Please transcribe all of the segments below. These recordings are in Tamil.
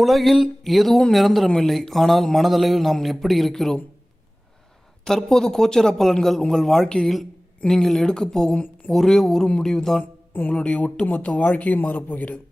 உலகில் எதுவும் நிரந்தரமில்லை. ஆனால் மனதளவில் நாம் எப்படி இருக்கிறோம்? தற்போது கோச்சர பலன்கள் உங்கள் வாழ்க்கையில் நீங்கள் எடுக்கப் போகும் ஒரே ஒரு முடிவு தான் உங்களுடைய ஒட்டுமொத்த வாழ்க்கையை மாறப்போகிறது.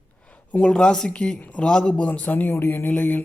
உங்கள் ராசிக்கு ராகு புதன் சனியுடைய நிலையில்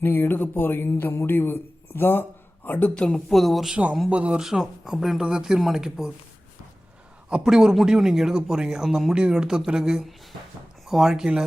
நீங்கள் எடுக்க போகிற இந்த முடிவு தான் அடுத்த முப்பது வருஷம் ஐம்பது வருஷம் அப்படின்றத தீர்மானிக்க போகுது. அப்படி ஒரு முடிவு நீங்கள் எடுக்க போகிறீங்க. அந்த முடிவு எடுத்த பிறகு வாழ்க்கையில்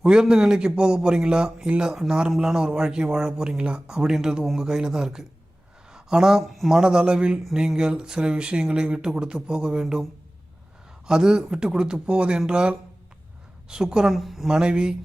உயர்ந்த நிலைக்கு போக போகிறீங்களா இல்லை நார்மலான ஒரு வாழ்க்கையை வாழ போகிறீங்களா அப்படின்றது உங்கள் கையில் தான் இருக்குது ஆனால் மனதளவில் நீங்கள் சில விஷயங்களை விட்டு கொடுத்து போக வேண்டும். அது விட்டு கொடுத்து போவது என்றால் சுக்கரன் மனைவி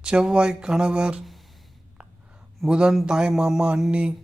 செவ்வாய் கணவர் புதன் தாய் மாமா அண்ணி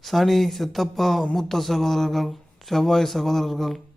சனி சித்தப்பா மூத்த சகோதரர்கள் செவ்வாய் சகோதரர்கள்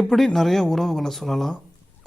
இப்படி நிறைய உறவுகளை சொல்லலாம்.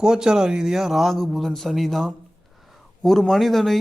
கோச்சர ரீதியாக ராகு புதன் சனி தான். ஒரு மனிதனை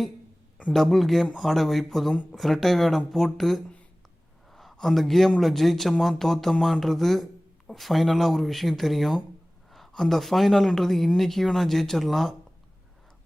டபுள் கேம் ஆட வைப்பதும் இரட்டை வேடம் போட்டு அந்த கேமில் ஜெயிச்சோமா தோத்தமான்றது ஃபைனலாக ஒரு விஷயம் தெரியும். அந்த ஃபைனல்ன்றது இன்றைக்கி வேணால் ஜெயிச்சிடலாம்.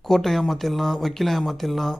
கோட்டை ஏமாற்றிடலாம் வக்கீலை ஏமாற்றிடலாம்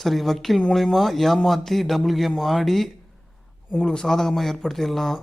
சரி வக்கீல் மூலயமா ஏமாற்றி டபுள் கேம் ஆடி உங்களுக்கு சாதகமாக ஏற்படுத்திடலாம்.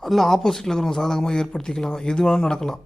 அதில் ஆப்போசிட்டில் இருக்கிறவங்க சாதகமாக ஏற்படுத்திக்கலாம். எது வேணாலும் நடக்கலாம்.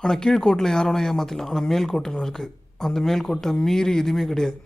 ஆனால் கீழ்கோட்டில் யார் வேணால் ஏமாற்றலாம் ஆனால் மேல்கோட்டில் இருக்குது அந்த மேல்கோட்டை மீறி எதுவுமே கிடையாது.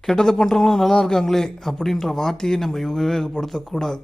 கெட்டது பண்ணுறவங்களும் நல்லா இருக்காங்களே அப்படின்ற வார்த்தையை நம்ம உபயோகப்படுத்தக்கூடாது.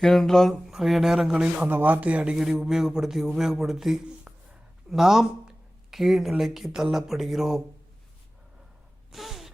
ஏனென்றால் நிறைய நேரங்களில் அந்த வார்த்தையை அடிக்கடி உபயோகப்படுத்தி உபயோகப்படுத்தி நாம் கீழ்நிலைக்கு தள்ளப்படுகிறோம்.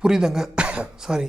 புரியுதுங்க? சாரி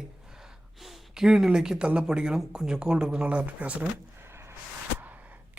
கீழ்நிலைக்கு தள்ளப்படுகிறோம். கொஞ்சம் கோல்டு இருக்கிறனால அப்படி பேசுகிறேன்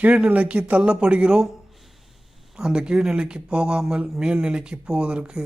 கீழ்நிலைக்கு தள்ளப்படுகிறோம். அந்த கீழ்நிலைக்கு போகாமல் மேல்நிலைக்கு போவதற்கு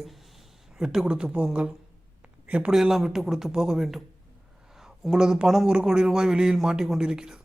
விட்டு கொடுத்து போங்கள். எப்படியெல்லாம் விட்டு கொடுத்து போக வேண்டும்? உங்களது பணம் ஒரு கோடி ரூபாய் வெளியில் மாட்டிக்கொண்டிருக்கிறது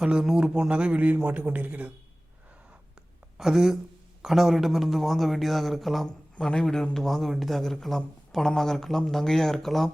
அல்லது நூறு பவுன் நகை வெளியில் மாட்டிக்கொண்டிருக்கிறது அது கணவரிடமிருந்து வாங்க வேண்டியதாக இருக்கலாம் மனைவியிடமிருந்து வாங்க வேண்டியதாக இருக்கலாம் பணமாக இருக்கலாம் நகையாக இருக்கலாம்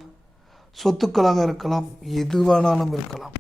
சொத்துக்களாக இருக்கலாம் எது வேணாலும் இருக்கலாம்.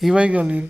இவைகளில்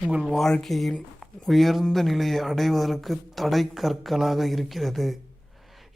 உங்கள் வாழ்க்கையில் உயர்ந்த நிலையை அடைவதற்கு தடை கற்களாக இருக்கிறது.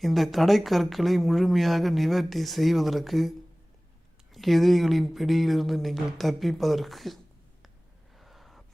இந்த தடை கற்களை முழுமையாக நிவர்த்தி செய்வதற்கு எதிரிகளின் பிடியிலிருந்து நீங்கள் தப்பிப்பதற்கு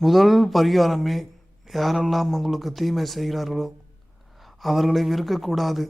முதல் பரிகாரமே யாரெல்லாம் உங்களுக்கு தீமை செய்கிறார்களோ அவர்களை விற்கக்கூடாது.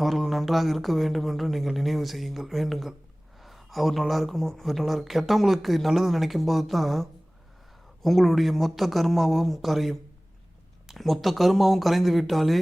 அவர்கள் நன்றாக இருக்க வேண்டும் என்று நீங்கள் நினைவு செய்யுங்கள் வேண்டுங்கள். அவர் நல்லா இருக்கணும் அவர் நல்லா கெட்டவங்களுக்கு நல்லது நினைக்கும் போது தான் உங்களுடைய மொத்த கர்மாவும் கரையும். மொத்த கர்மாவும் கரைந்து விட்டாலே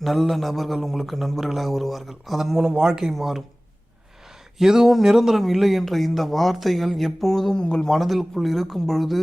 நல்ல நபர்கள் உங்களுக்கு நண்பர்களாக வருவார்கள். அதன் மூலம் வாழ்க்கை மாறும். எதுவும் நிரந்தரம் இல்லை என்ற இந்த வார்த்தைகள் எப்பொழுதும் உங்கள் மனதிற்குள் இருக்கும் பொழுது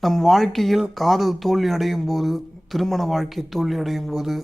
நம் வாழ்க்கையில் காதல் தோல்வி அடையும் போது திருமண வாழ்க்கை தோல்வி அடையும் போது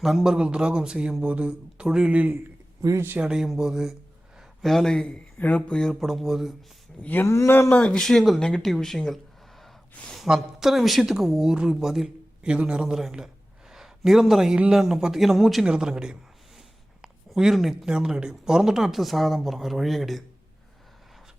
நண்பர்கள் துரோகம் செய்யும் போது தொழிலில் வீழ்ச்சி அடையும் போது வேலை இழப்பு ஏற்படும் போது என்னென்ன விஷயங்கள் நெகட்டிவ் விஷயங்கள் அத்தனை விஷயத்துக்கு ஒரு பதில் எதுவும் நிரந்தரம் இல்லை. நிரந்தரம் இல்லைன்னு பார்த்து ஏன்னா மூச்சு நிரந்தரம் கிடையாது. உயிர் நி நிரந்தரம் கிடையாது. பிறந்துட்டோம் அடுத்து சாக தான் போகிறோம் வேறு வழியே கிடையாது.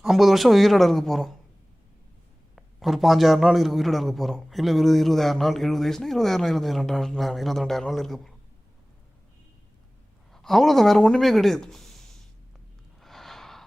ஐம்பது வருஷம் உயிரோட இருக்க போகிறோம் ஒரு பாஞ்சாயிரம் நாள் இருக்கு உயிரோட இருக்க போகிறோம் இல்லை இருபது இருபதாயிரம் நாள் எழுபது வயசுனா இருபதாயிரம் இருபத்தி ரெண்டாயிரம் இருபத்தி ரெண்டாயிரம் நாள் இருக்க போகிறோம் அவ்வளோதான் வேறு ஒன்றுமே கிடையாது.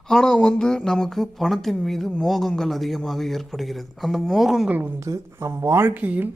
ஆனால் வந்து நமக்கு பணத்தின் மீது மோகங்கள் அதிகமாக ஏற்படுகிறது. அந்த மோகங்கள் வந்து நம் வாழ்க்கையில்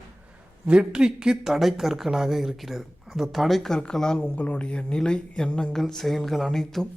வெற்றிக்கு தடை கற்களாக இருக்கிறது. அந்த தடை கற்களால் உங்களுடைய நிலை எண்ணங்கள் செயல்கள் அனைத்தும்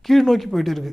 கீழ் நோக்கி போயிட்டு இருக்கு.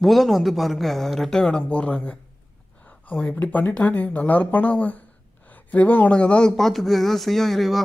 புதன் வந்து பாருங்கள் ரெட்டை வேடம் போடுறாங்க. அவன் இப்படி பண்ணிட்டானே நல்லா இருப்பானா அவன்? இறைவா அவனுக்கு ஏதாவது பார்த்துக்கு ஏதாவது செய்யா இறைவா.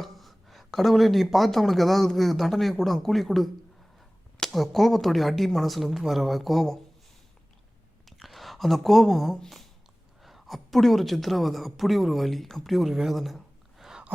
கடவுளே நீ பார்த்து அவனுக்கு ஏதாவது தண்டனையை கூட கூலி கொடு. கோபத்தோடைய அடி மனசுலேருந்து வர கோபம். அந்த கோபம் அப்படி ஒரு சித்திரவதை அப்படி ஒரு வலி அப்படி ஒரு வேதனை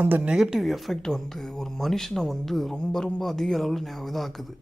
அந்த நெகட்டிவ் எஃபெக்ட் வந்து ஒரு மனுஷனை வந்து ரொம்ப ரொம்ப அதிக அளவில் இதாக்குது.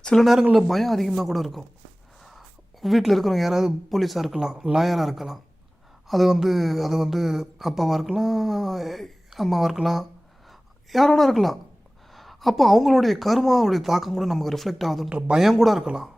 சில நேரங்களில் பயம் அதிகமாக கூட இருக்கும். வீட்டில் இருக்கிறவங்க யாராவது போலீஸாக இருக்கலாம் லாயராக இருக்கலாம். அது வந்து அது வந்து அப்பாவாக இருக்கலாம் அம்மாவாக இருக்கலாம் யாரோட இருக்கலாம். அப்போ அவங்களுடைய கர்மாவுடைய தாக்கம் கூட நமக்கு ரிஃப்ளெக்ட் ஆகுதுன்ற பயம் கூட இருக்கலாம்.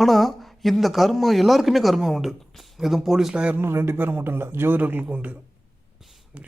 ஆனால் இந்த கர்மா எல்லாருக்குமே கர்மா உண்டு. எதுவும் போலீஸ் லாயர்னு ரெண்டு பேரும் மட்டும் இல்லை ஜோதிடர்களுக்கு உண்டு.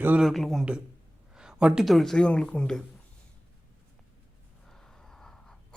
ஜோதிடர்களுக்கு உண்டு. வட்டி தொழில் செய்வர்களுக்கு உண்டு.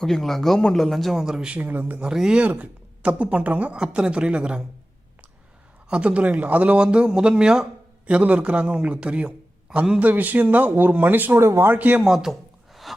ஓகேங்களா கவர்மெண்ட்டில் லஞ்சம் வாங்குற விஷயங்கள் வந்து நிறைய இருக்குது தப்பு பண்ணுறவங்க அத்தனை துறையில் இருக்கிறாங்க. அத்தனை துறையில் அதில் வந்து முதன்மையாக எதில் இருக்கிறாங்க உங்களுக்கு தெரியும். அந்த விஷயந்தான் ஒரு மனுஷனுடைய வாழ்க்கையே மாற்றும்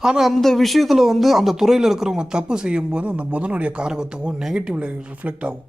ஆனால் அந்த விஷயத்தில் வந்து அந்த துறையில் இருக்கிறவங்க தப்பு செய்யும்போது அந்த புதனுடைய காரகத்துவம் நெகட்டிவ்ல ரிஃப்ளெக்ட் ஆகும்.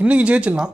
இன்றைக்கி ஜெயிச்சிடலாம்.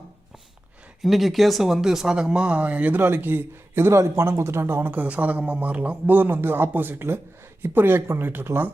இன்றைக்கி கேஸை வந்து சாதகமாக எதிராளிக்கு எதிராளி பணம் கொடுத்துட்டான்ட்டு அவனுக்கு சாதகமாக மாறலாம். புதன் வந்து ஆப்போசிட்டில் இப்போ ரியாக்ட் பண்ணிகிட்டு இருக்கலாம்.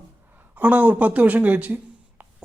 ஆனால் ஒரு பத்து வருஷம் கழிச்சு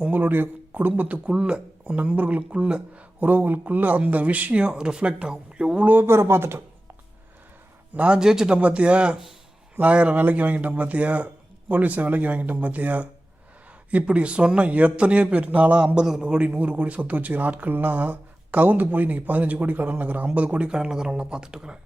உங்களுடைய குடும்பத்துக்குள்ளே நண்பர்களுக்குள்ளே உறவுகளுக்குள்ளே அந்த விஷயம் ரிஃப்ளெக்ட் ஆகும். எவ்வளோ பேரை பார்த்துட்டேன். நான் ஜெயிச்சிட்டேன் பார்த்தியா லாயரை விலைக்கு வாங்கிட்டேன் பார்த்தியா போலீஸை விலைக்கு வாங்கிட்டோம் பார்த்தியா இப்படி சொன்ன எத்தனையோ பேர் நாளாக ஐம்பது கோடி நூறு கோடி சொத்து வச்சுக்கிற ஆட்கள்லாம் கவுந்து போய் இன்றைக்கி பதினஞ்சு கோடி கடன் இருக்கிறேன் ஐம்பது கோடி கடன் இருக்கிறவங்களாம் பார்த்துட்டு இருக்கிறேன்.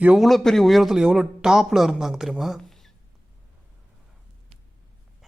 எவ்வளோ பெரிய உயரத்தில் எவ்வளோ டாப்பில் இருந்தாங்க தெரியுமா?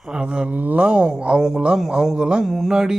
அதெல்லாம் அவங்களாம் அவங்கெல்லாம் முன்னாடி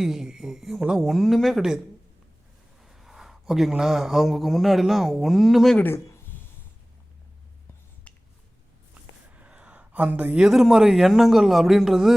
இவங்களாம் ஒன்றுமே கிடையாது. ஓகேங்களா? அவங்களுக்கு முன்னாடிலாம் ஒன்றுமே கிடையாது. அந்த எதிர்மறை எண்ணங்கள் அப்படின்றது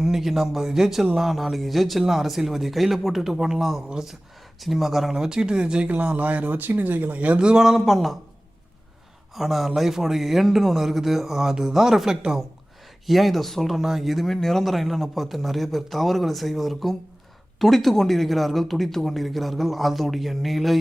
இன்றைக்கி நம்ம ஜெயிச்சிடலாம் நாளைக்கு ஜெயிச்சிடலாம் அரசியல்வாதி கையில் போட்டுட்டு பண்ணலாம் சினிமாக்காரங்களை வச்சுக்கிட்டு ஜெயிக்கலாம் லாயரை வச்சுக்கிட்டு ஜெயிக்கலாம் எது வேணாலும் பண்ணலாம். ஆனால் லைஃபோடைய எண்டுன்னு ஒன்று இருக்குது அதுதான் ரிஃப்ளெக்ட் ஆகும். ஏன் இதை சொல்கிறேன்னா எதுவுமே நிரந்தரம் இல்லைன்னு பார்த்து நிறைய பேர் தவறுகளை செய்வதற்கும் துடித்து கொண்டிருக்கிறார்கள் துடித்து கொண்டிருக்கிறார்கள். அதோடைய நிலை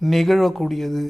நிகழக்கூடியது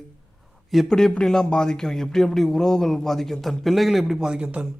எப்படி எப்படிலாம் பாதிக்கும் எப்படி எப்படி உறவுகள் பாதிக்கும் தன் பிள்ளைகளை எப்படி பாதிக்கும் தன்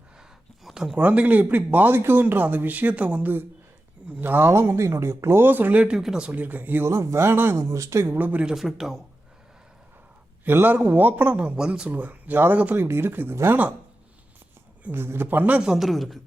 தன் குழந்தைகளை எப்படி பாதிக்குதுன்ற அந்த விஷயத்தை வந்து நான்லாம் வந்து என்னுடைய க்ளோஸ் ரிலேட்டிவ்க்கு நான் சொல்லியிருக்கேன். இதெல்லாம் வேணாம் இது மிஸ்டேக் இவ்வளோ பெரிய ரிஃப்ளெக்ட் ஆகும். எல்லாருக்கும் ஓப்பனாக நான் பதில் சொல்லுவேன். ஜாதகத்தில் இப்படி இருக்குது இது வேணாம். இது இது பண்ணால் தொந்தரவு இருக்குது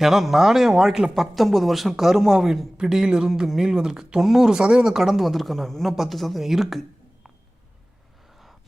ஏன்னா நானே என் வாழ்க்கையில் பத்தொம்பது வருஷம் கருமாவின் பிடியிலிருந்து வந்திருக்கு தொண்ணூறு சதவீதம் கடந்து வந்திருக்கேன் நான். இன்னும் பத்து சதவீதம் இருக்குது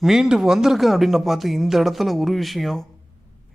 மீண்டு வந்திருக்கேன் அப்படின்னு பார்த்து இந்த இடத்துல ஒரு விஷயம்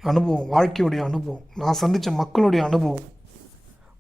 அனுபவம் வாழ்க்கையுடைய அனுபவம் நான் சந்தித்த மக்களுடைய அனுபவம்.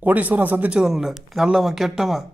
கோடீஸ்வரன் சந்தித்ததும் இல்லை. நல்லவன் கெட்டவன்.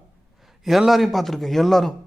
எல்லாரையும் பார்த்துருக்கேன் எல்லாரும்.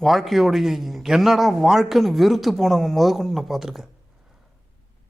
வாழ்க்கையோடைய என்னடா வாழ்க்கைன்னு வெறுத்து போனவங்க முத கொண்டு நான் பார்த்துருக்கேன்.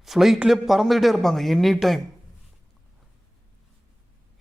ஃப்ளைட்லேயே பறந்துக்கிட்டே இருப்பாங்க any time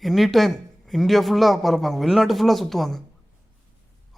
any time India ஃபுல்லாக பறப்பாங்க வெளிநாட்டு ஃபுல்லாக சுற்றுவாங்க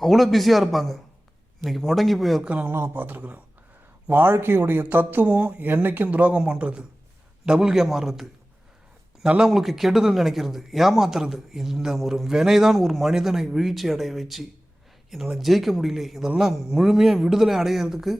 அவ்வளோ பிஸியாக இருப்பாங்க. இன்றைக்கி முடங்கி போய் இருக்கிறவங்களாம் நான் பார்த்துருக்குறேன். வாழ்க்கையுடைய தத்துவம் என்றைக்கும் துரோகம் பண்ணுறது டபுள் கேம் ஆடுறது நல்லவங்களுக்கு கெடுதல் நினைக்கிறது ஏமாத்துறது இந்த ஒரு வினை தான் ஒரு மனிதனை வீழ்ச்சி அடைய வச்சு என்னால் ஜெயிக்க முடியல. இதெல்லாம் முழுமையாக விடுதலை அடையிறதுக்கு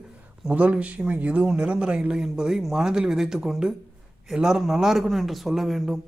முதல் விஷயமே எதுவும் நிரந்தரம் இல்லை என்பதை மனதில் விதைத்து கொண்டு எல்லாரும் நல்லா இருக்கணும் என்று சொல்ல வேண்டும்.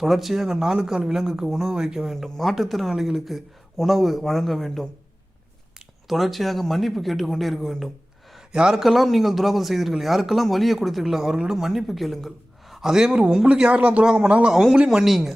தொடர்ச்சியாக நாலுக்கால் விலங்குக்கு உணவு வைக்க வேண்டும். மாற்றுத்திறனாளிகளுக்கு உணவு வழங்க வேண்டும். தொடர்ச்சியாக மன்னிப்பு கேட்டுக்கொண்டே இருக்க வேண்டும். யாருக்கெல்லாம் நீங்கள் துரோகம் செய்தீர்கள் யாருக்கெல்லாம் வழியை கொடுத்தீர்களோ அவர்களிடம் மன்னிப்பு கேளுங்கள். அதே மாதிரி உங்களுக்கு யாரெல்லாம் துரோகம் பண்ணாங்களோ அவங்களையும் மன்னிங்க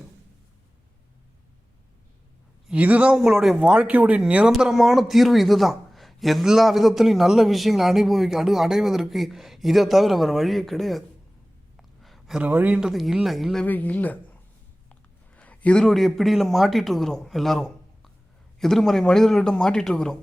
இதுதான் உங்களுடைய வாழ்க்கையுடைய நிரந்தரமான தீர்வு இதுதான். எல்லா விதத்திலையும் நல்ல விஷயங்களை அனுபவிக்க அடு அடைவதற்கு இதை தவிர வேறு வழியே கிடையாது. வேறு வழின்றது இல்லை இல்லவே இல்லை. எதிரோடைய பிடியில் மாட்டிகிட்டு இருக்கிறோம் எதிர்மறை மனிதர்களிடம் மாட்டிகிட்டு இருக்கிறோம்.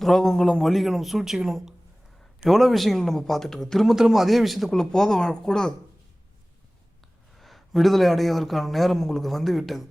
துரோகங்களும் வழிகளும் சூழ்ச்சிகளும் எவ்வளோ விஷயங்கள் நம்ம பார்த்துட்டு இருக்கோம். திரும்ப திரும்ப அதே விஷயத்துக்குள்ளே போக கூடாது விடுதலை அடைவதற்கான நேரம் உங்களுக்கு வந்து விட்டது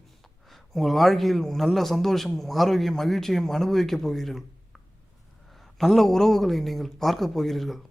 உங்கள் வாழ்க்கையில் நல்ல சந்தோஷம் ஆரோக்கியம் மகிழ்ச்சியும் அனுபவிக்கப் போகிறீர்கள். நல்ல உறவுகளை நீங்கள் பார்க்கப் போகிறீர்கள்.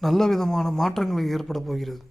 நல்ல விதமான மாற்றங்களை ஏற்பட போகிறது.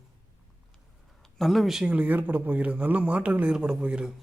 நல்ல விஷயங்கள் ஏற்பட போகிறது. நல்ல மாற்றங்கள் ஏற்பட போகிறது.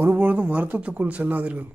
ஒருபொழுதும் வருத்தத்துக்குள் செல்லாதீர்கள்.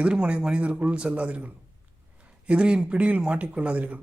எதிர்மனை மனிதருக்குள் செல்லாதீர்கள். எதிரியின் பிடியில் மாட்டிக்கொள்ளாதீர்கள்.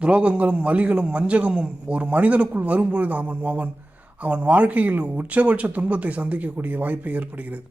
துரோகங்களும் வலிகளும் வஞ்சகமும் ஒரு மனிதனுக்குள் வரும்பொழுது அவன் அவன் அவன் வாழ்க்கையில் உச்சபட்ச துன்பத்தை சந்திக்கக்கூடிய வாய்ப்பு ஏற்படுகிறது.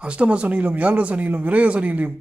அஷ்டம சனியிலும் ஏழர சனியிலும் விரய சனியிலும்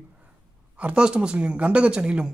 அர்த்தாஷ்டம சனியிலும் கண்டக சனியிலும்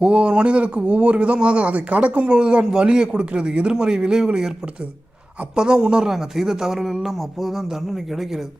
ஒவ்வொரு மனிதனுக்கு ஒவ்வொரு விதமாக அதை கடக்கும் பொழுதுதான் வலியை கொடுக்கிறது எதிர்மறை விளைவுகளை ஏற்படுத்துது. அப்போ தான் உணர்றாங்க செய்த தவறுகள் எல்லாம் அப்போது தான் தண்டனை கிடைக்கிறது.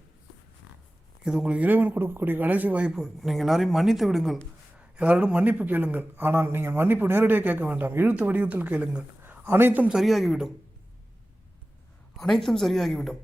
இது உங்களுக்கு இறைவன் கொடுக்கக்கூடிய கடைசி வாய்ப்பு. நீங்கள் எல்லாரையும் மன்னித்து விடுங்கள். எல்லாரிடம் மன்னிப்பு கேளுங்கள். ஆனால் நீங்கள் மன்னிப்பு நேரடியாக கேட்க வேண்டாம். எழுத்து வடிவத்தில் கேளுங்கள். அனைத்தும் சரியாகிவிடும். அனைத்தும் சரியாகிவிடும்.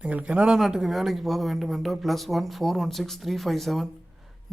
நீங்கள் கனடா நாட்டுக்கு வேலைக்கு போக வேண்டும் என்றால் plus one four one six three five seven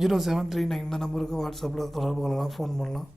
zero seven three nine இந்த நம்பருக்கு வாட்ஸ்அப்பில் தொடர்பு கொள்ளலாம் ஃபோன் பண்ணலாம்.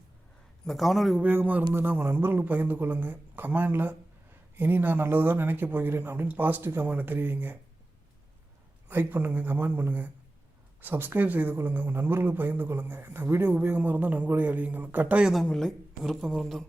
இந்த காணொலி உபயோகமாக இருந்ததுன்னா உங்கள் நண்பர்களுக்கு பகிர்ந்து கொள்ளுங்கள் கமெண்டில் இனி நான் நல்லது தான் நினைக்கப் போகிறேன் அப்படின்னு பாசிட்டிவ் கமெண்ட்டை தெரிவிங்க. லைக் பண்ணுங்கள் கமெண்ட் பண்ணுங்கள் சப்ஸ்கிரைப் செய்து கொள்ளுங்கள் உங்கள் நண்பர்களுக்கு பகிர்ந்து கொள்ளுங்கள் இந்த வீடியோ உபயோகமாக இருந்தால் நன்கொடை அறியுங்கள் கட்டாயம் இல்லை. விருப்பம் இருந்தால்